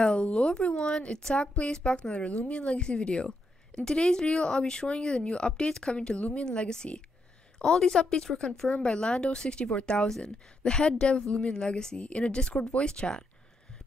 Hello everyone, it's Sak Plays back with another Loomian Legacy video. In today's video, I'll be showing you the new updates coming to Loomian Legacy. All these updates were confirmed by Lando64000, the head dev of Loomian Legacy, in a Discord voice chat.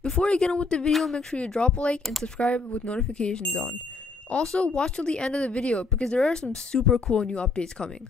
Before you get on with the video, make sure you drop a like and subscribe with notifications on. Also, watch till the end of the video because there are some super cool new updates coming.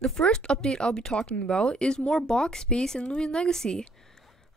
The first update I'll be talking about is more box space in Loomian Legacy.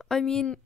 I mean,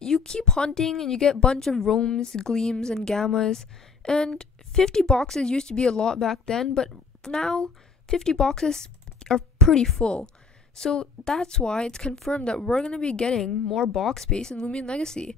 you keep hunting and you get bunch of roams, gleams, and gammas. And 50 boxes used to be a lot back then, but now 50 boxes are pretty full. So that's why it's confirmed that we're going to be getting more box space in Loomian Legacy.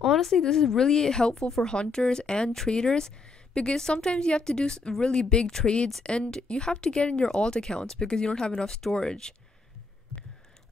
Honestly, this is really helpful for hunters and traders because sometimes you have to do really big trades and you have to get in your alt accounts because you don't have enough storage.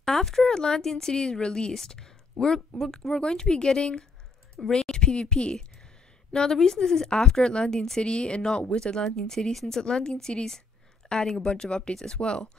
After Atlanthian City is released, we're, we're, we're going to be getting ranked PvP. Now, the reason this is after Atlanthian City and not with Atlanthian City, since Atlanthian City's adding a bunch of updates as well.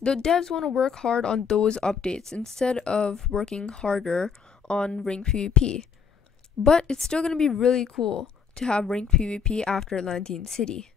The devs want to work hard on those updates instead of working harder on ranked PvP. But it's still going to be really cool to have ranked PvP after Atlanthian City.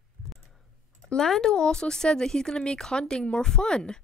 Lando also said that he's going to make hunting more fun.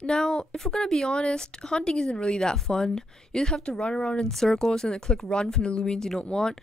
Now, if we're gonna be honest, hunting isn't really that fun. You just have to run around in circles and then click run from the Loomians you don't want.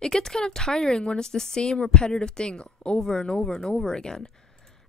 It gets kind of tiring when it's the same repetitive thing over and over and over again.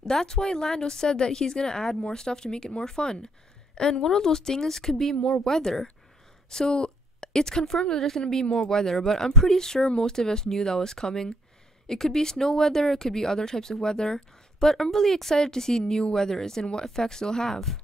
That's why Lando said that he's gonna add more stuff to make it more fun. And one of those things could be more weather. So it's confirmed that there's gonna be more weather, but I'm pretty sure most of us knew that was coming. It could be snow weather, it could be other types of weather, but I'm really excited to see new weathers and what effects they'll have.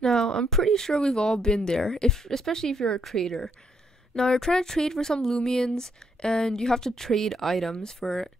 Now, I'm pretty sure we've all been there, if especially if you're a trader. Now, you're trying to trade for some Loomians, and you have to trade items for it.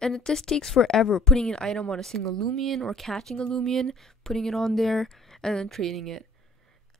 And it just takes forever putting an item on a single Loomian or catching a Loomian, putting it on there, and then trading it.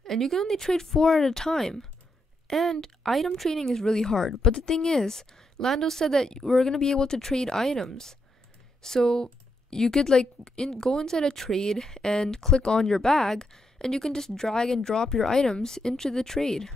And you can only trade four at a time. And item trading is really hard. But the thing is, Lando said that we're going to be able to trade items. So you could like in, go inside a trade and click on your bag and you can just drag and drop your items into the trade.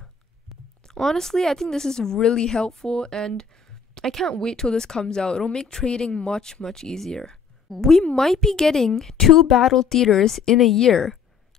Honestly, I think this is really helpful and I can't wait till this comes out. It'll make trading much, much easier. We might be getting two battle theaters in a year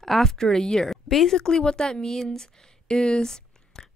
after a year. Basically, what that means is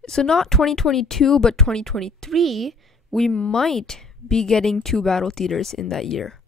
so not 2022 but 2023, we might be getting two battle theaters in that year.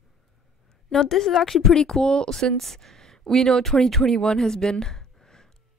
Now, this is actually pretty cool since we know 2021 has been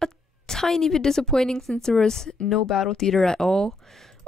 a tiny bit disappointing since there was no battle theater at all.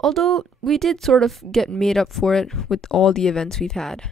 Although we did sort of get made up for it with all the events we've had.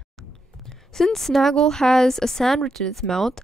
Since Snaggle has a sandwich in its mouth,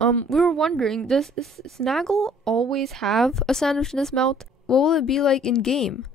um, we were wondering, does Snaggle always have a sandwich in its mouth? What will it be like in game?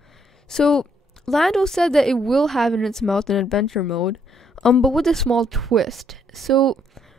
So, Lando said that it will have in its mouth in adventure mode, um, but with a small twist. So,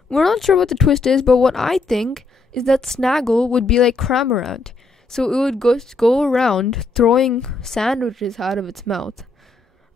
we're not sure what the twist is, but what I think is that Snaggle would be like Cramorant. So it would go, go around throwing sandwiches out of its mouth.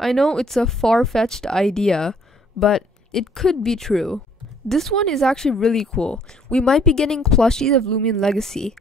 I know it's a far fetched idea, but it could be true. This one is actually really cool. We might be getting plushies of Loomian Legacy,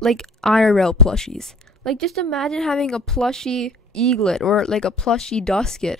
like IRL plushies. Like, just imagine having a plushie Eaglit or like a plushie Duskit.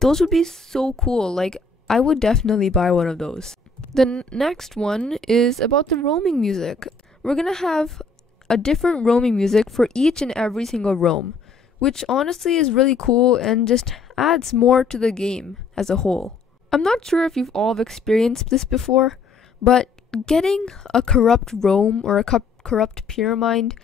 Those would be so cool. Like, I would definitely buy one of those. The next one is about the roaming music. We're gonna have a different roaming music for each and every single roam, which honestly is really cool and just adds more to the game as a whole. I'm not sure if you've all experienced this before, but getting a corrupt roam or a corrupt Pyramind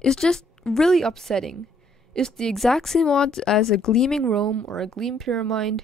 is just really upsetting. It's the exact same odds as a gleaming roam or a gleam Pyramind,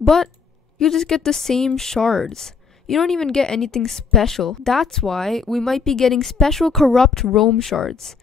but you just get the same shards you don't even get anything special. That's why we might be getting special corrupt roam shards.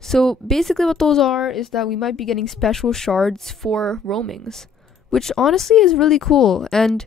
So basically what those are is that we might be getting special shards for roamings, which honestly is really cool and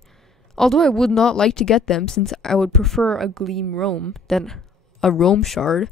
although I would not like to get them since I would prefer a gleam roam than a roam shard,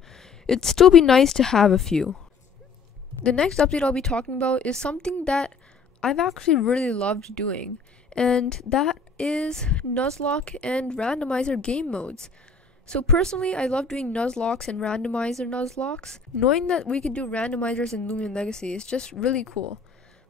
it'd still be nice to have a few. The next update I'll be talking about is something that I've actually really loved doing and that is Nuzlocke and Randomizer game modes. So personally, I love doing Nuzlockes and Randomizer Nuzlocks. Knowing that we can do randomizers in Loomian Legacy is just really cool.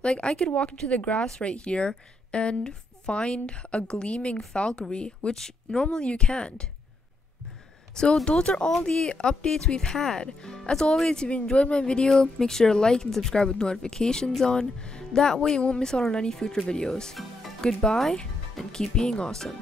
Like I could walk into the grass right here and find a gleaming Falkyrie, which normally you can't. So those are all the updates we've had. As always, if you enjoyed my video, make sure to like and subscribe with notifications on. That way you won't miss out on any future videos. Goodbye, and keep being awesome.